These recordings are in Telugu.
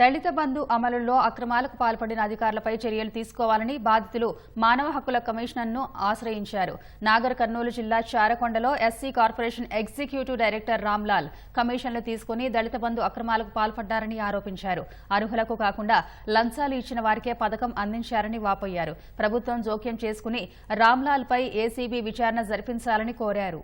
దళిత బంధు అమలులో అక్రమాలకు పాల్పడిన అధికారులపై చర్యలు తీసుకోవాలని బాధితులు మానవ హక్కుల కమిషనర్ను ఆశ్రయించారు. నాగర్ కర్నూలు జిల్లా చారకొండలో SC corporation executive director Ramlal కమిషన్లు తీసుకుని దళిత బంధు అక్రమాలకు పాల్పడ్డారని ఆరోపించారు. అర్హులకు కాకుండా లంచాలు ఇచ్చిన వారికే పథకం అందించారని వాపోయారు. ప్రభుత్వం జోక్యం చేసుకుని రామ్లాల్పై ఏసీబీ విచారణ జరిపించాలని కోరారు.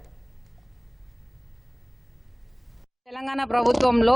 తెలంగాణ ప్రభుత్వంలో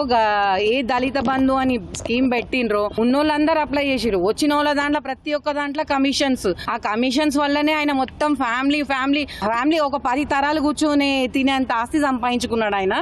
ఏ దళిత బంధు అని స్కీమ్ పెట్టిండ్రో ఉన్నోళ్ళందరూ అప్లై చేసిరు వచ్చిన వాళ్ళ దాంట్లో ప్రతి ఒక్క దాంట్లో కమిషన్స్ ఆ కమిషన్స్ వల్లనే ఆయన మొత్తం ఫ్యామిలీ ఫ్యామిలీ ఫ్యామిలీ ఒక పది తరాలు కూర్చొని తినేంత ఆస్తి సంపాదించుకున్నాడు ఆయన.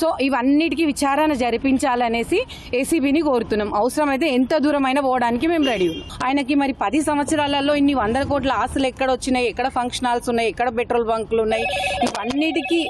సో ఇవన్నిటికీ విచారణ జరిపించాలనేసి ఏసీబీని కోరుతున్నాం. అవసరమైతే ఎంత దూరమైనా పోవడానికి మేము రెడీ ఉన్నాం. ఆయనకి మరి పది సంవత్సరాలలో ఇన్ని వందల కోట్ల ఆస్తులు ఎక్కడ వచ్చినాయి ఎక్కడ ఫంక్షన్ హాల్స్ ఉన్నాయి ఎక్కడ పెట్రోల్ బంకులు ఉన్నాయి ఇవన్నిటికీ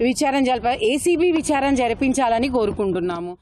విచారణ జరిప ఏసీబీ విచారణ జరిపించాలని కోరుకుంటున్నాము.